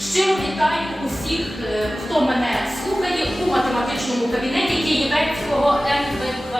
вітаю усіх, е, хто мене слухає у математичному кабінеті Києвецького НВК.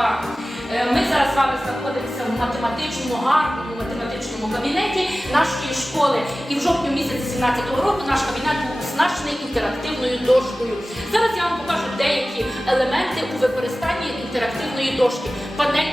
Е, Ми зараз з вами знаходимося в математичному, гарному математичному кабінеті нашої школи. І в жовтні місяці 17-го року наш кабінет був оснащений інтерактивною дошкою. Зараз я вам покажу деякі елементи у використанні інтерактивної дошки. Панель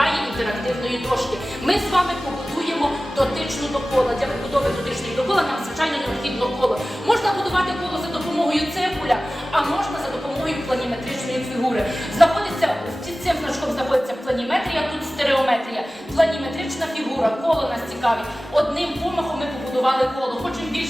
краї інтерактивної дошки. Ми з вами побудуємо дотичну до кола. Для побудови дотичної до кола нам звичайно необхідно коло. Можна будувати коло за допомогою циркуля, а можна за допомогою планіметричної фігури. Знаходиться під цим значком знаходиться планіметрія, тут стереометрія. Планіметрична фігура, коло нас цікавить. Одним помахом ми побудували коло.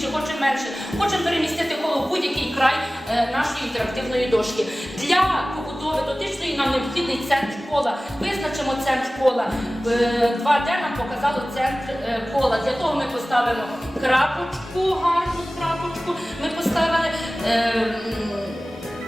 Більше, хочемо менше. Хочемо перемістити коло в будь-який край е, нашої інтерактивної дошки. Для побудови дотичної нам необхідний центр кола. Визначимо центр кола. Е, 2D нам показало центр е, кола. Для того ми поставимо крапочку, гарну крапочку. Ми поставили. е,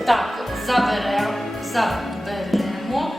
так, заберемо, заберемо,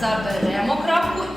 заберемо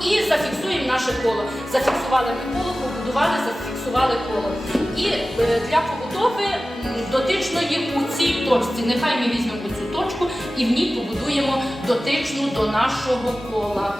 і зафіксуємо наше коло. Зафіксували ми коло, побудували, зафіксували коло. І е, для побудови дотичної у цій точці, нехай ми візьмемо цю точку і в ній побудуємо дотичну до нашого кола.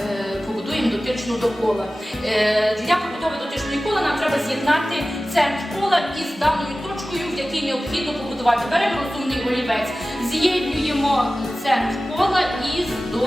Е, Побудуємо дотичну до кола. Е, Для побудови дотичної кола нам треба з'єднати центр кола із даною точкою, в якій необхідно побудувати. Беремо розумний олівець, з'єднуємо центр кола із, до,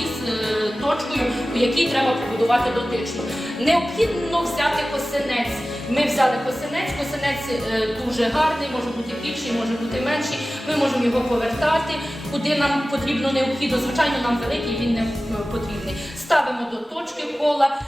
із е, точкою, у якій треба побудувати дотичну. Необхідно взяти косинець. Ми взяли косинець, косинець е, дуже гарний, може бути більший, може бути менший. Ми можемо його повертати, куди нам потрібно необхідно. Звичайно, нам великий він не е, потрібний. Ставимо до точки кола,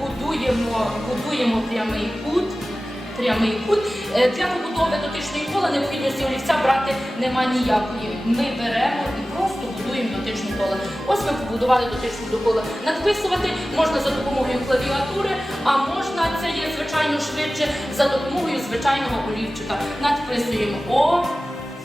будуємо, будуємо прямий кут. Прямий кут. Е, Для побудови дотичної кола необхідності олівця брати нема ніякої. Ми беремо і просто будуємо дотичну кола. Ось ми побудували дотичну до кола. Надписувати можна за допомогою клавіатури, а можна це є звичайно швидше за допомогою звичайного олівчика. Надписуємо О.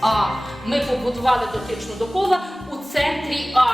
А ми побудували дотичну до кола центрі А.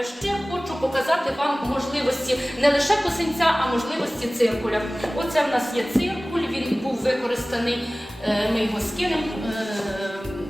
Е, Ще хочу показати вам можливості не лише косинця, а можливості циркуля. Оце в нас є циркуль, він був використаний. е, Ми його скинемо. е,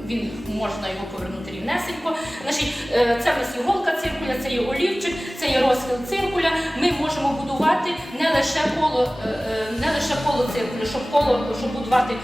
Він можна його повернути рівнесенько. Значить, це в нас є голка циркуля, це є олівчик, це є розхил циркуля. Ми можемо будувати не лише коло, не лише коло циркуля, щоб коло, щоб будувати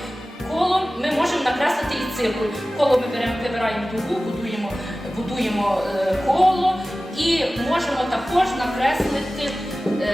коло ми можемо накреслити і циркуль. Коло ми беремо, вибираємо дугу, будуємо, будуємо е, коло і можемо також накреслити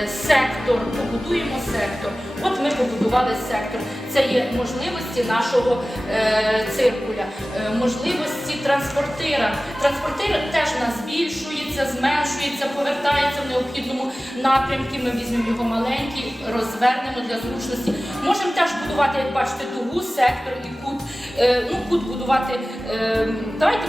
сектор. Побудуємо сектор. От ми побудували сектор. Це є можливості нашого е, циркуля, е, можливості транспортира. Транспортир теж у нас збільшується, зменшується, повертається в необхідному напрямку. Ми візьмемо його маленький, розвернемо для зручності. Можемо теж будувати, як бачите, дугу, сектор і кут. Е, ну, кут будувати. Е, давайте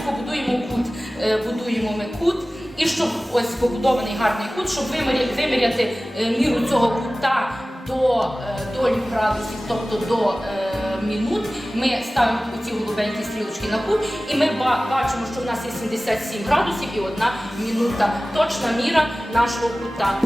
побудуємо кут. Е, будуємо ми кут. І щоб ось побудований гарний кут, щоб виміряти, виміряти е, міру цього кута до е, долі градусів, тобто до е, мінут, ми ставимо ці голубенькі стрілочки на кут, і ми бачимо, що в нас є 77 градусів і одна мінута. Точна міра нашого кута.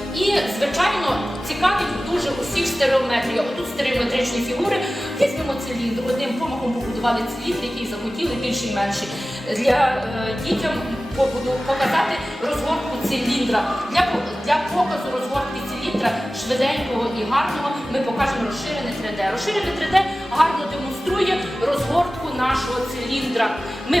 І, звичайно, цікавить дуже усіх стереометрія. Отут стереометричні фігури. Візьмемо циліндр, одним помахом побудували циліндр, який захотіли більший менший. Для дітям побуду показати розгортку циліндра. Для, для показу розгортки циліндра швиденького і гарного ми покажемо розширене 3D. Розширене 3D гарно демонструє розгортку нашого циліндра. Ми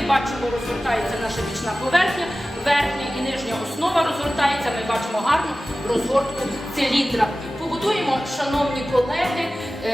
бачимо, розгортається наша бічна поверхня, верхня і нижня основа розгортається. Ми бачимо гарну розгортку циліндра. Побудуємо, шановні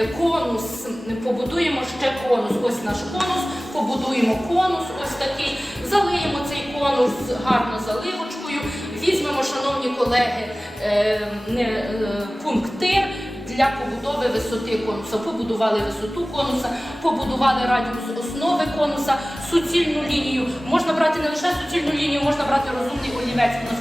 конус. Побудуємо ще конус. Ось наш конус. Побудуємо конус, ось такий. Залиємо цей конус гарно заливочкою. Візьмемо, шановні колеги, е, е, пунктир для побудови висоти конуса. Побудували висоту конуса, побудували радіус основи конуса, суцільну лінію. Можна брати не лише суцільну лінію, можна брати розумний олівець, воно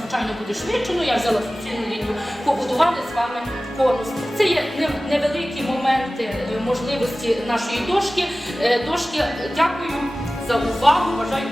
звичайно буде швидше. Ну я взяла суцільну лінію. Побудували з вами конус. Це є невеликі моменти е, можливості нашої дошки. Е, Дошки, дякую за увагу. Бажаю